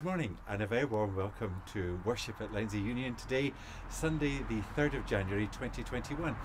Good morning and a very warm welcome to worship at Lenzie Union today, Sunday, the 3rd of January 2021.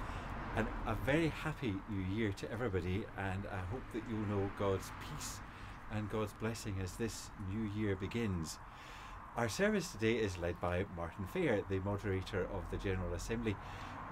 And a very happy new year to everybody, and I hope that you'll know God's peace and God's blessing as this new year begins. Our service today is led by Martin Fair, the moderator of the General Assembly.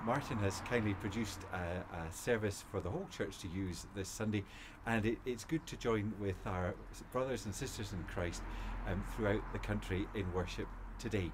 Martin has kindly produced a, a, service for the whole church to use this Sunday, and it, it's good to join with our brothers and sisters in Christ um, throughout the country in worship today.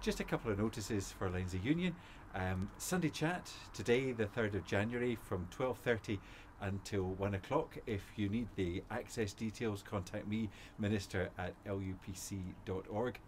Just a couple of notices for Lenzie Union. Um, Sunday chat today, the 3rd of January, from 12:30 until 1 o'clock. If you need the access details, contact me, minister at lupc.org.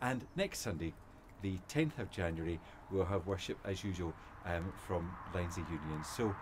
And next Sunday, the 10th of January, we'll have worship as usual um, from Lenzie Union. So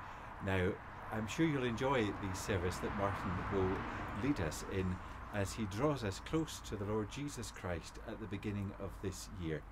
now I'm sure you'll enjoy the service that Martin will lead us in as he draws us close to the Lord Jesus Christ at the beginning of this year.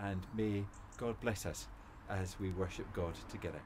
And may God bless us as we worship God together.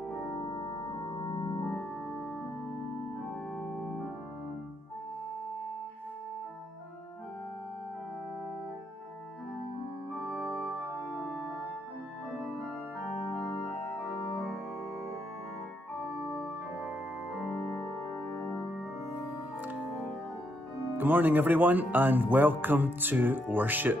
Morning, everyone, and welcome to worship.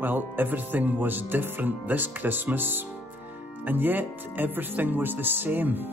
Well, everything was different this Christmas, and yet everything was the same.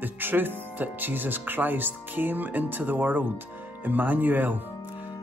The truth that Jesus Christ came into the world, Emmanuel,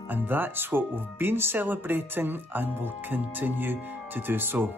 and that's what we've been celebrating and will continue to do so.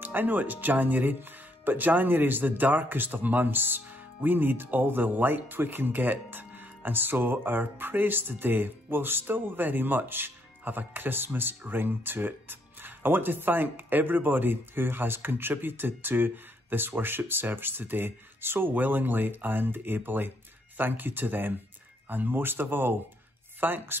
I know it's January, but January is the darkest of months. We need all the light we can get and so our praise today will still very much have a Christmas ring to it. I want to thank everybody who has contributed to this worship service today so willingly and ably. Thank you to them. And most of all, thanks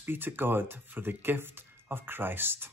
be to God for the gift of Christ.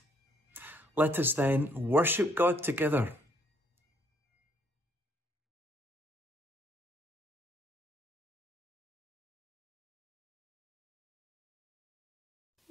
Let us then worship God together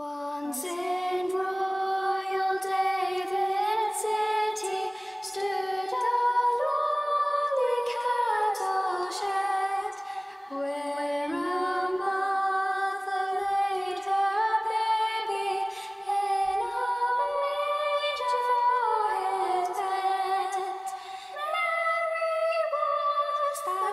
Once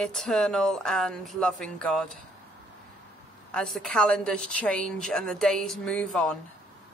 eternal and loving God. As the calendars change and the days move on,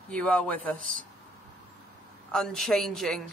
you are with us. Unchanging,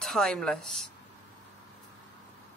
timeless.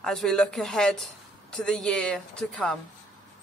As we look ahead to the year to come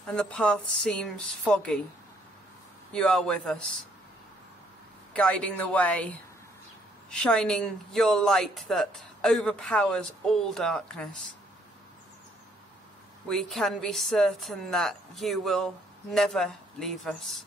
and the path seems foggy, you are with us, guiding the way, shining your light that overpowers all darkness we can be certain that you will never leave us.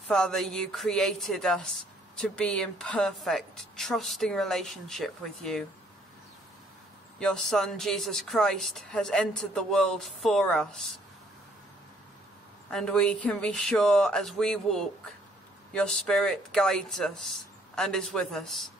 Father, you created us to be in perfect, trusting relationship with you. Your Son, Jesus Christ, has entered the world for us. And we can be sure as we walk, your Spirit guides us and is with us.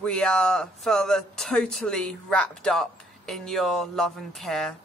We are, Father, totally wrapped up in your love and care.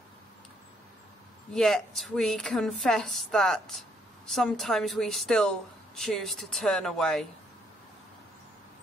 Yet we confess that sometimes we still choose to turn away.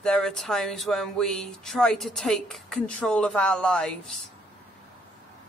There are times when we try to take control of our lives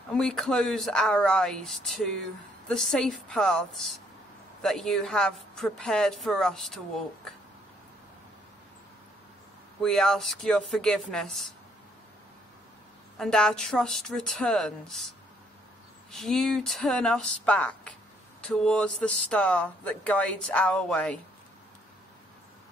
and we close our eyes to the safe paths that you have prepared for us to walk. We ask your forgiveness and our trust returns, you turn us back towards the star that guides our way.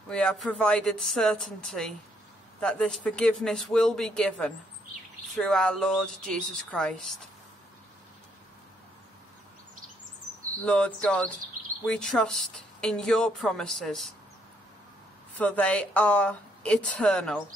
We are provided certainty that this forgiveness will be given through our Lord Jesus Christ. Lord God, we trust in your promises, for they are eternal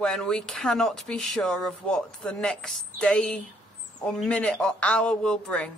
when we cannot be sure of what the next day or minute or hour will bring,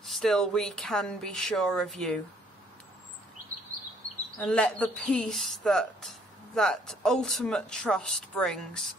still we can be sure of you. And let the peace that that ultimate trust brings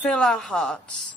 fill our hearts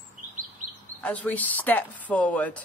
as we step forward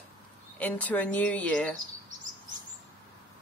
into a new year.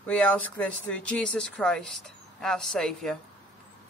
We ask this through Jesus Christ, our Saviour.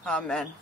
Amen.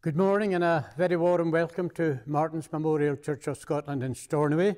Good morning and a very warm welcome to Martin's Memorial Church of Scotland in Stornoway.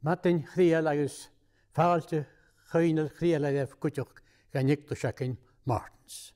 Martin chrial agus fáilte chuinal chrial a gutioch gan nicto secin Martins.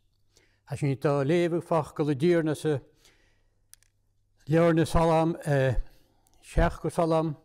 As ní tá léh fach go le salam seach go salam.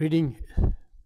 Reading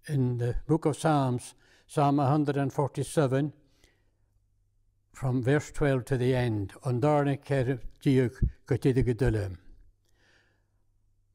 in the book of Psalms, Psalm 147, from verse 12 to the end, an darna ceir díoch go tiide go duile.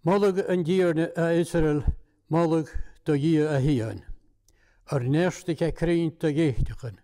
Mollag an díorna a Israel mollag do a hían, ar neirsta ce crínt a géitechan,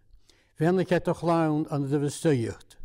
Bhena ce a an do bhstuocht.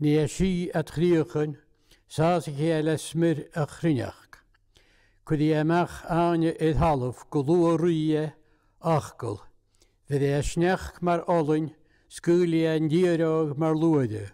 Ní é si a tríochan, sása ché le smir a chrineach. Chd í amach aine i halmh go lu rií achgal, Bhí é sneach mar olain skulia ndirog mar luode.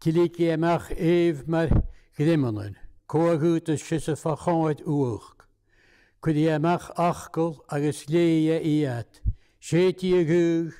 Tiliki amach ev mar grimmonen, koagut a sisse fachanwet uurk. Kudi amach achkel agus leia iat, séti a gug,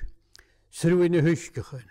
sruin a huskegen.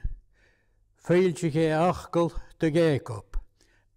Feiltje e achkel de geekop,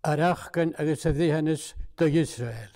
ar achken agus a dhihannes de Israel.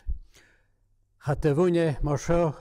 Hat a vune mar seo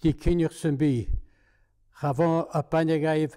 di kynnig sy'n bi, Chafon a bannegaif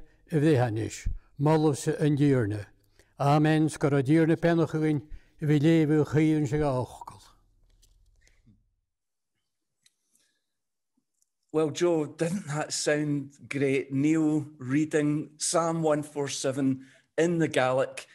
Well, Joe, didn't that sound great? Neil reading Psalm 147 in the Gaelic.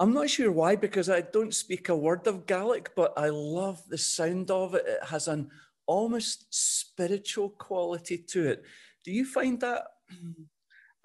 I'm not sure why, because I don't speak a word of Gaelic, but I love the sound of it. It has an almost spiritual quality to it. Do you find that?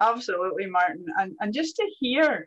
Absolutely, Martin. And and just to hear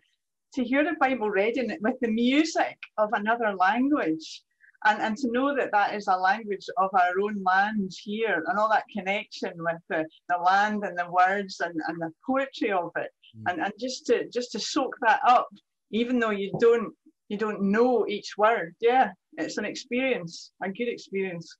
to hear the Bible read in it with the music of another language and, and to know that that is a language of our own land here and all that connection with the, the land and the words and, and the poetry of it mm. and, and just to just to soak that up even though you don't you don't know each word yeah it's an experience a good experience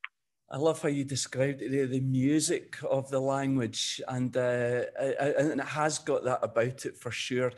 I love how you described the, the music of the language, and uh, and it has got that about it for sure.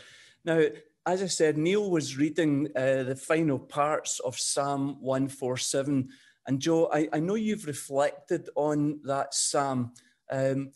Now, as I said, Neil was reading uh, the final parts of Psalm 147. And Joe, I, I know you've reflected on that psalm. Um,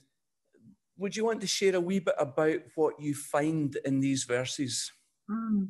would you want to share a wee bit about what you find in these verses? Mm.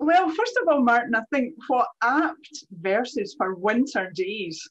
Well, first of all, Martin, I think what apt verses for winter days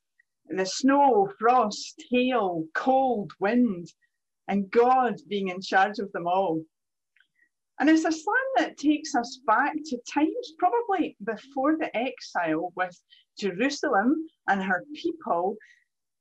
the snow, frost, hail, cold, wind, and God being in charge of them all. And it's a psalm that takes us back to times probably before the exile with Jerusalem and her people,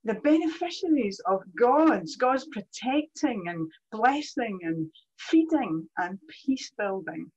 the beneficiaries of God's, God's protecting and blessing and feeding and peace building.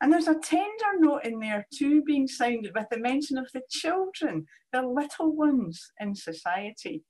And there's a tender note in there too being sounded with the mention of the children, the little ones in society.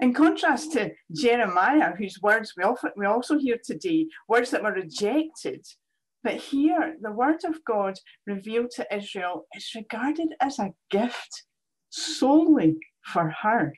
In contrast to Jeremiah, whose words we, often, we also hear today, words that were rejected, but here the word of God revealed to Israel is regarded as a gift solely for her.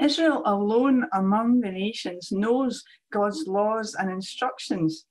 Israel alone among the nations knows God's laws and instructions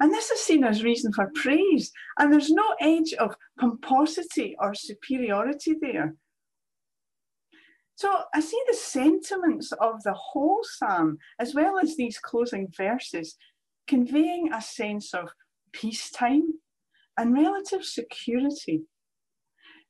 and this is seen as reason for praise. And there's no edge of pomposity or superiority there. So I see the sentiments of the whole psalm, as well as these closing verses, conveying a sense of peacetime and relative security.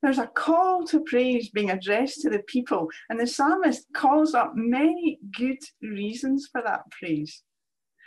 There's a call to praise being addressed to the people, and the psalmist calls up many good reasons for that praise.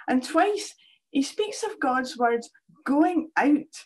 And twice he speaks of God's words going out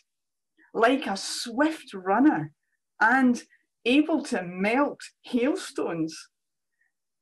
like a swift runner and able to melt hailstones.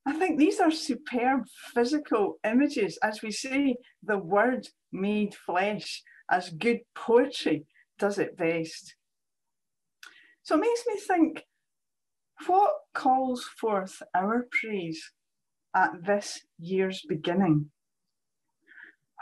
I think these are superb physical images, as we say, the word made flesh, as good poetry does it best. So it makes me think what calls forth our praise at this year's beginning?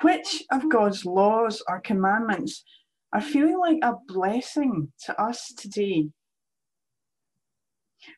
Which of God's laws or commandments are feeling like a blessing to us today?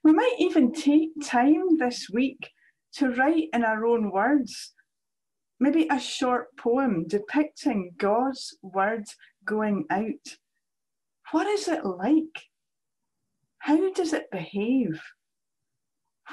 We might even take time this week to write in our own words, maybe a short poem depicting God's word going out. What is it like? How does it behave?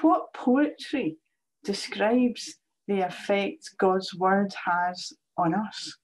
What poetry describes the effect God's word has on us.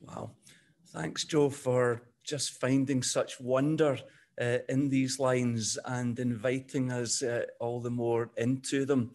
Wow. Thanks, Joe, for just finding such wonder uh, in these lines and inviting us uh, all the more into them,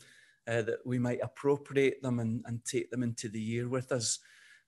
uh, that we might appropriate them and, and take them into the year with us.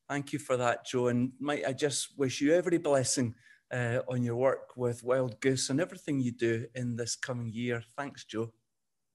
Thank you for that, Joe. And might I just wish you every blessing uh, on your work with Wild Goose and everything you do in this coming year. Thanks, Joe.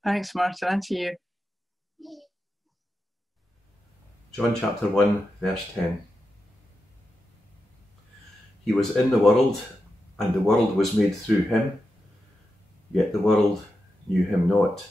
Thanks, Martin, and to you. John chapter 1, verse 10. He was in the world, and the world was made through him, yet the world knew him not.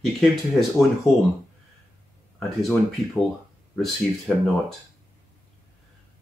He came to his own home, and his own people received him not.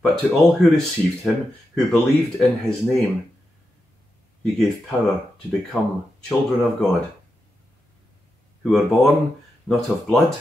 But to all who received him, who believed in his name, he gave power to become children of God, who were born not of blood,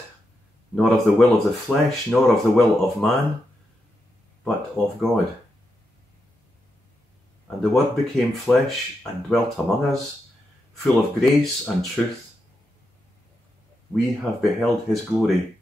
nor of the will of the flesh, nor of the will of man, but of God. And the Word became flesh and dwelt among us, full of grace and truth. We have beheld his glory,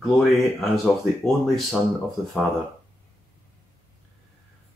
glory as of the only Son of the Father.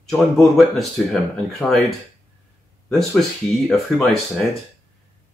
John bore witness to him and cried, This was he of whom I said,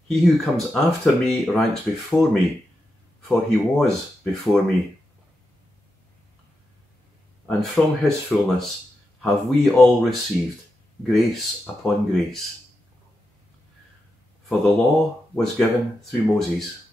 He who comes after me ranks before me for he was before me. And from his fullness have we all received grace upon grace. For the law was given through Moses,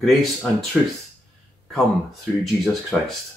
grace and truth come through Jesus Christ.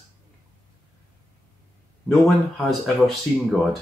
No one has ever seen God,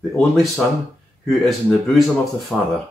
the only Son who is in the bosom of the Father.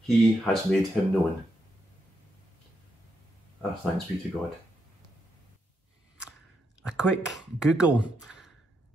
He has made him known. Our thanks be to God. A quick Google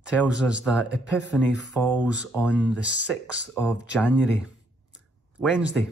tells us that Epiphany falls on the 6th of January, Wednesday.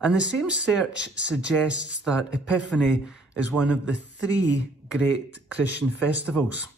And the same search suggests that Epiphany is one of the three great Christian festivals.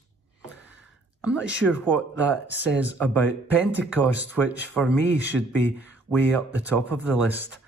I'm not sure what that says about Pentecost, which for me should be way up the top of the list.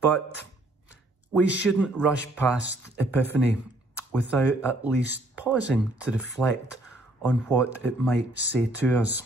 But we shouldn't rush past Epiphany without at least pausing to reflect on what it might say to us.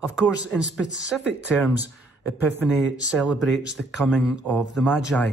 Of course, in specific terms, Epiphany celebrates the coming of the Magi,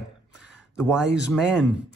the wise men,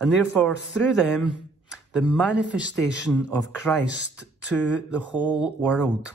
and therefore through them, the manifestation of Christ to the whole world.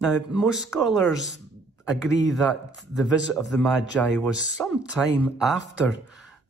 Now, most scholars agree that the visit of the Magi was some time after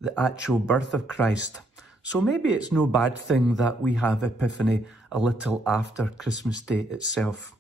the actual birth of Christ. So maybe it's no bad thing that we have Epiphany a little after Christmas Day itself.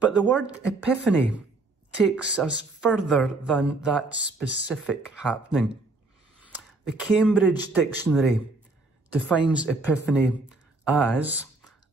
But the word Epiphany takes us further than that specific happening. The Cambridge Dictionary defines Epiphany as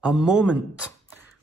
a moment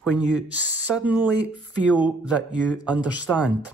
when you suddenly feel that you understand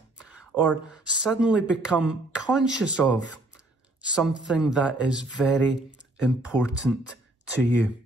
or suddenly become conscious of something that is very important to you.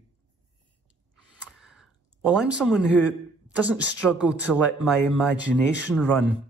Well, I'm someone who doesn't struggle to let my imagination run.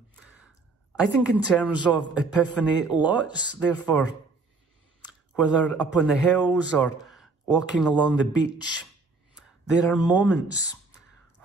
I think in terms of epiphany, lots, therefore, whether up on the hills or walking along the beach, there are moments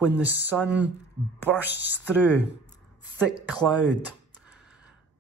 when the sun bursts through thick cloud.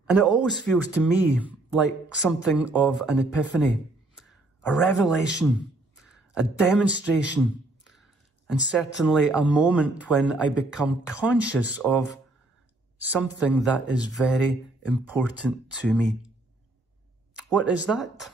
And it always feels to me like something of an epiphany, a revelation, a demonstration, and certainly a moment when I become conscious of something that is very important to me. What is that?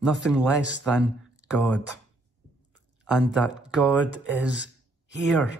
Nothing less than God. And that God is here.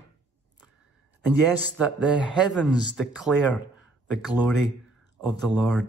And yes, that the heavens declare the glory of the Lord.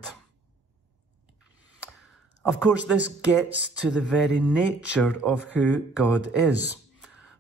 Of course, this gets to the very nature of who God is.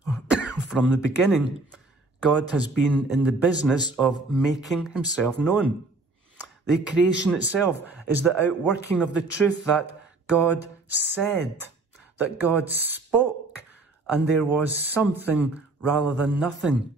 From the beginning, God has been in the business of making himself known. The creation itself is the outworking of the truth that God said, that God spoke, and there was something rather than nothing.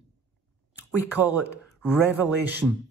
We call it revelation,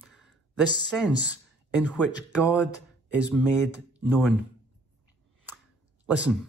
the sense in which God is made known. Listen,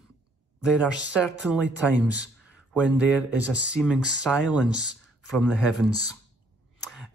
there are certainly times when there is a seeming silence from the heavens.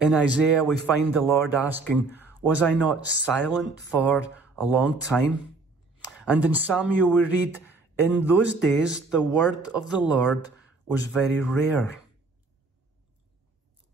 In Isaiah, we find the Lord asking, Was I not silent for a long time? And in Samuel, we read, In those days, the word of the Lord was very rare.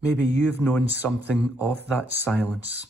Maybe you've known something of that silence.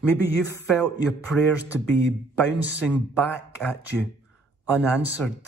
Maybe you've felt your prayers to be bouncing back at you unanswered.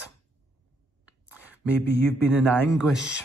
Maybe you've been in anguish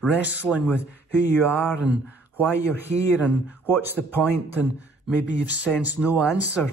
wrestling with who you are and why you're here and what's the point, and maybe you've sensed no answer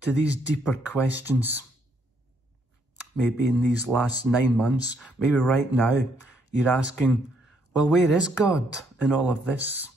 to these deeper questions. Maybe in these last nine months, maybe right now, you're asking, well, where is God in all of this?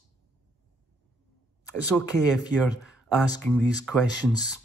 It's okay if you're asking these questions.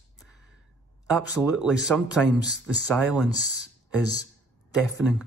Absolutely, sometimes the silence is deafening.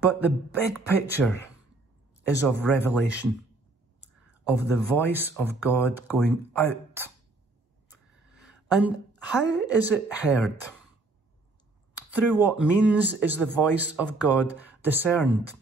But the big picture is of revelation, of the voice of God going out. And how is it heard? Through what means is the voice of God discerned?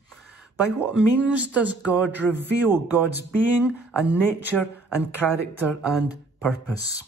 By what means does God reveal God's being and nature and character and purpose?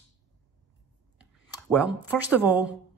Well, first of all,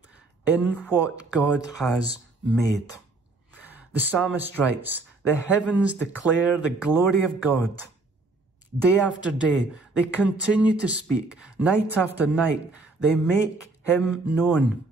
in what God has made. The psalmist writes, The heavens declare the glory of God. Day after day, they continue to speak. Night after night, they make him known.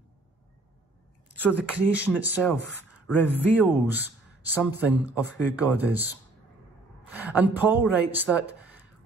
So the creation itself reveals something of who God is. And Paul writes that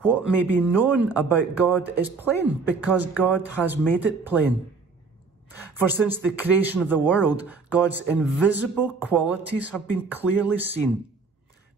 what may be known about God is plain because God has made it plain. For since the creation of the world, God's invisible qualities have been clearly seen,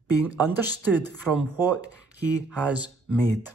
being understood from what he has made.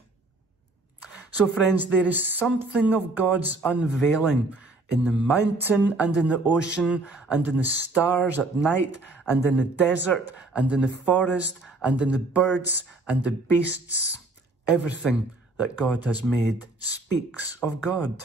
So friends, there is something of God's unveiling in the mountain and in the ocean and in the stars at night and in the desert and in the forest and in the birds and the beasts. Everything that God has made speaks of God.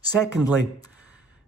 Secondly,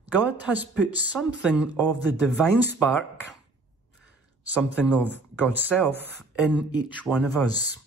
God has put something of the divine spark, something of God's self in each one of us,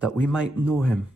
that we might know him.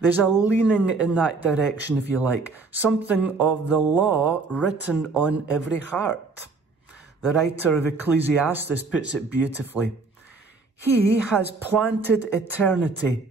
There's a leaning in that direction, if you like, something of the law written on every heart. The writer of Ecclesiastes puts it beautifully. He has planted eternity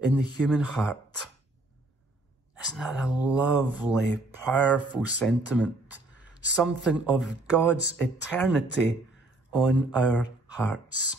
in the human heart. Isn't that a lovely, powerful sentiment? Something of God's eternity on our hearts.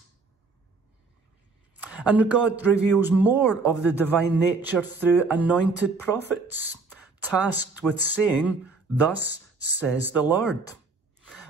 And God reveals more of the divine nature through anointed prophets, tasked with saying, Thus says the Lord.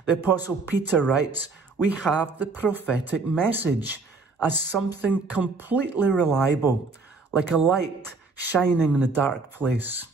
The Apostle Peter writes, We have the prophetic message as something completely reliable, like a light shining in a dark place.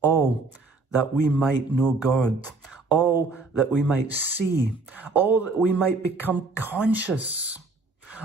All that we might know God, all that we might see, all that we might become conscious,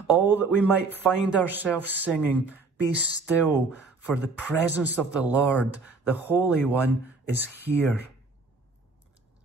all that we might find ourselves singing, Be still, for the presence of the Lord, the Holy One, is here.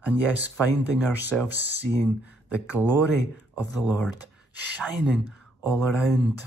And yes, finding ourselves seeing the glory of the Lord shining all around.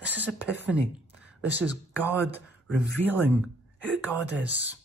This is Epiphany. This is God revealing who God is.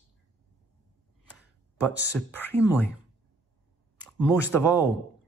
But supremely, most of all,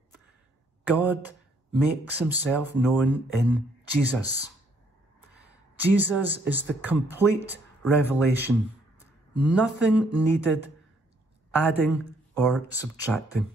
God makes himself known in Jesus. Jesus is the complete revelation. Nothing needed adding or subtracting.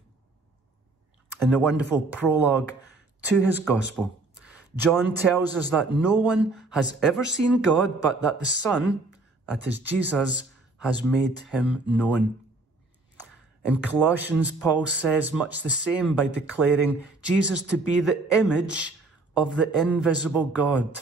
In the wonderful prologue to his gospel, John tells us that no one has ever seen God, but that the Son, that is Jesus, has made him known. In Colossians, Paul says much the same by declaring Jesus to be the image of the invisible God.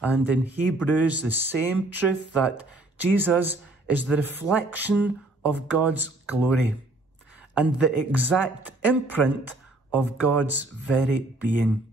And in Hebrews, the same truth that Jesus is the reflection of God's glory and the exact imprint of God's very being.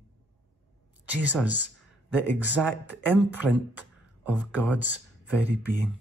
Jesus, the exact imprint of God's very being.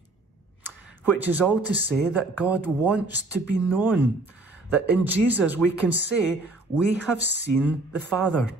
Which is all to say that God wants to be known, that in Jesus we can say, we have seen the Father.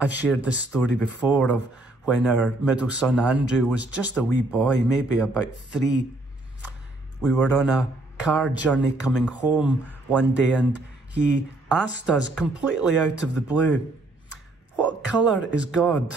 I've shared this story before of when our middle son Andrew was just a wee boy, maybe about three. We were on a car journey coming home one day and he asked us completely out of the blue, what colour is God?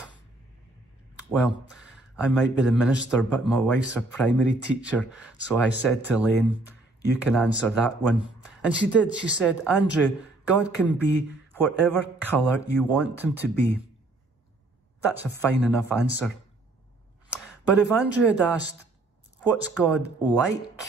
Well, I might be the minister, but my wife's a primary teacher. So I said to Elaine, you can answer that one. And she did. She said, Andrew, God can be whatever colour you want him to be. That's a fine enough answer. But if Andrew had asked, what's God like?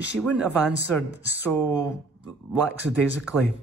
She wouldn't have answered so lackadaisically.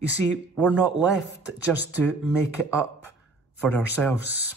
You see, we're not left just to make it up for ourselves.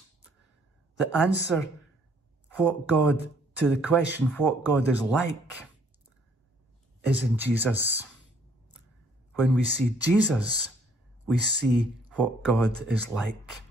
The answer, what God, to the question, what God is like, is in Jesus. When we see Jesus, we see what God is like.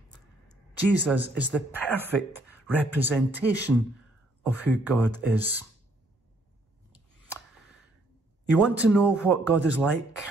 Jesus is the perfect representation of who God is. You want to know what God is like?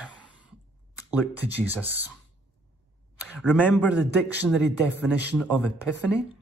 look to Jesus. Remember the dictionary definition of epiphany?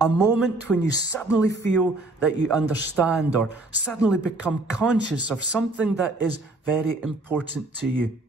A moment when you suddenly feel that you understand or suddenly become conscious of something that is very important to you.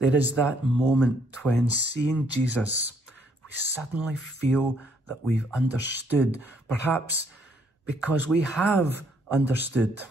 There is that moment when seeing Jesus, we suddenly feel that we've understood, perhaps because we have understood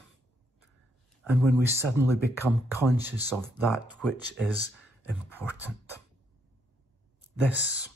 and when we suddenly become conscious of that which is important. This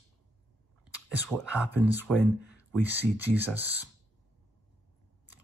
is what happens when we see Jesus,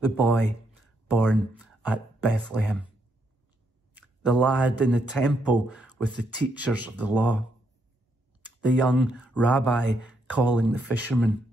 the boy born at Bethlehem, the lad in the temple with the teachers of the law, the young rabbi calling the fishermen,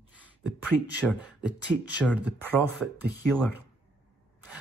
the preacher, the teacher, the prophet, the healer,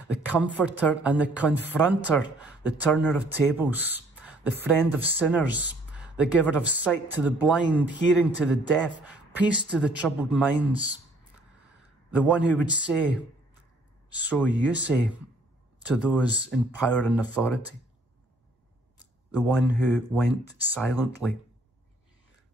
the comforter and the confronter, the turner of tables, the friend of sinners, the giver of sight to the blind, hearing to the deaf, peace to the troubled minds, the one who would say, So you say, to those in power and authority, the one who went silently,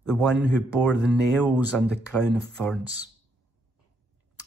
the one who bore the nails and the crown of thorns,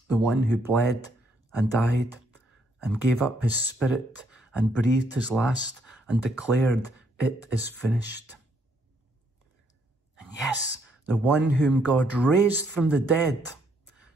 the one who bled and died and gave up his spirit and breathed his last and declared, It is finished. And yes, the one whom God raised from the dead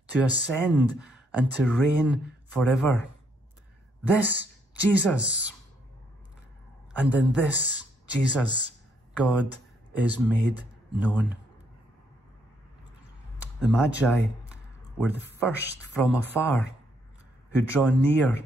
to ascend and to reign forever. This Jesus. And in this Jesus, God is made known. The Magi were the first from afar who draw near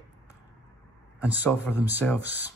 and saw for themselves.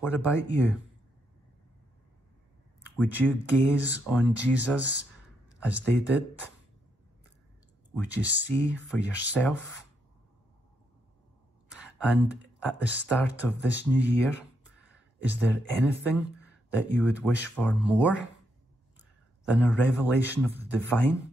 What about you? Would you gaze on Jesus as they did? Would you see for yourself? And at the start of this new year, is there anything that you would wish for more than a revelation of the divine?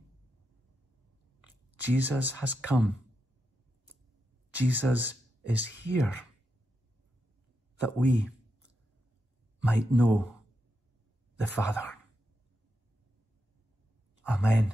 Jesus has come. Jesus is here that we might know the Father. Amen.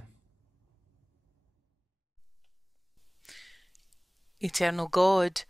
Eternal God,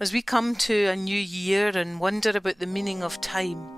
as we come to a new year and wonder about the meaning of time,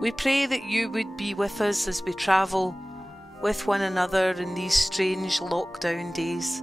we pray that you would be with us as we travel with one another in these strange lockdown days.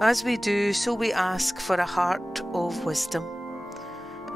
As we do, so we ask for a heart of wisdom.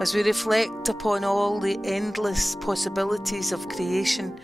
As we reflect upon all the endless possibilities of creation,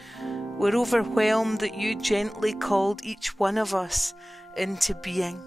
we're overwhelmed that you gently called each one of us into being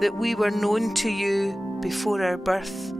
that we were known to you before our birth,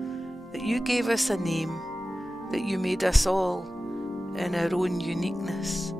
that you gave us a name, that you made us all in our own uniqueness.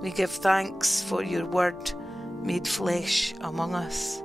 We give thanks for your word made flesh among us.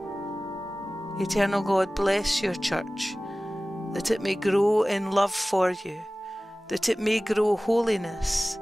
Eternal God, bless your church, that it may grow in love for you, that it may grow holiness,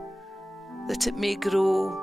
that it may grow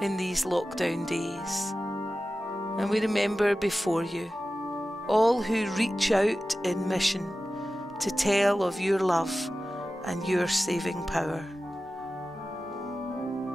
in these lockdown days and we remember before you all who reach out in mission to tell of your love and your saving power.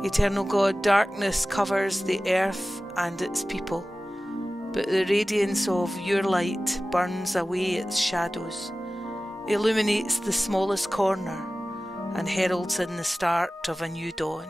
Eternal God, darkness covers the earth and its people, but the radiance of your light burns away its shadows, illuminates the smallest corner, and heralds in the start of a new dawn,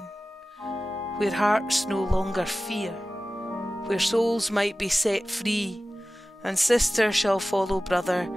where hearts no longer fear where souls might be set free, and sister shall follow brother,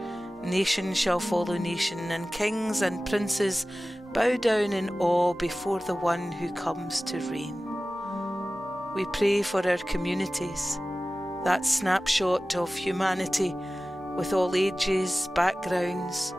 nation shall follow nation, and kings and princes bow down in awe before the one who comes to reign. We pray for our communities, that snapshot of humanity with all ages, backgrounds,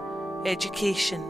education,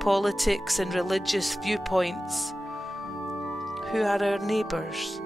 politics, and religious viewpoints, who are our neighbours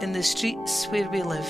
in the streets where we live,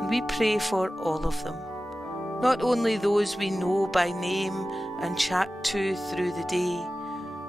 and we pray for all of them, not only those we know by name and chat to through the day,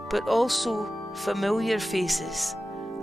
but also familiar faces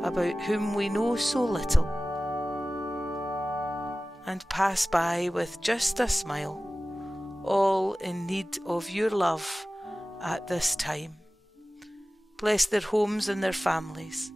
about whom we know so little, and pass by with just a smile, all in need of your love at this time. Bless their homes and their families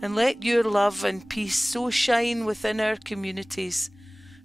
and let your love and peace so shine within our communities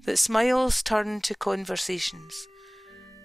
that smiles turn to conversations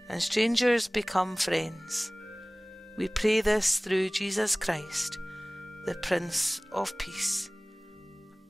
and strangers become friends. We pray this through Jesus Christ, the Prince of Peace.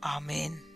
Amen.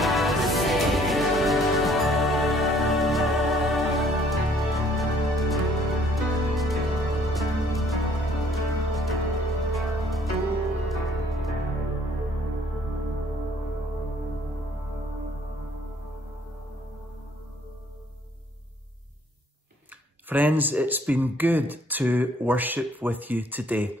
Friends, it's been good to worship with you today.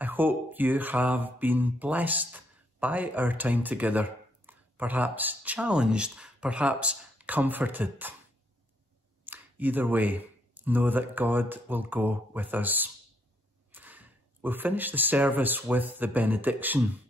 I hope you have been blessed by our time together, perhaps challenged, perhaps comforted. Either way, know that God will go with us. We'll finish the service with the benediction,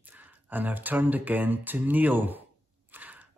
and I've turned again to Neil,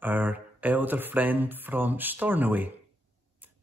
our elder friend from Stornoway,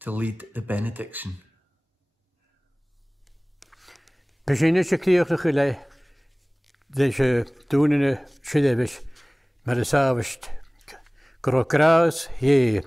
to lead the benediction. Le dé se dúine sidéis mar a sáhaist go grás hé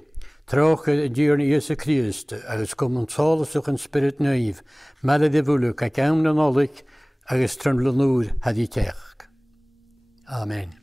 trocha a ddíarna os a Christe agus tálasach an spirit naomh meile de bhúla a cean an nólaigh agus trom le núr hadí teach. Amen.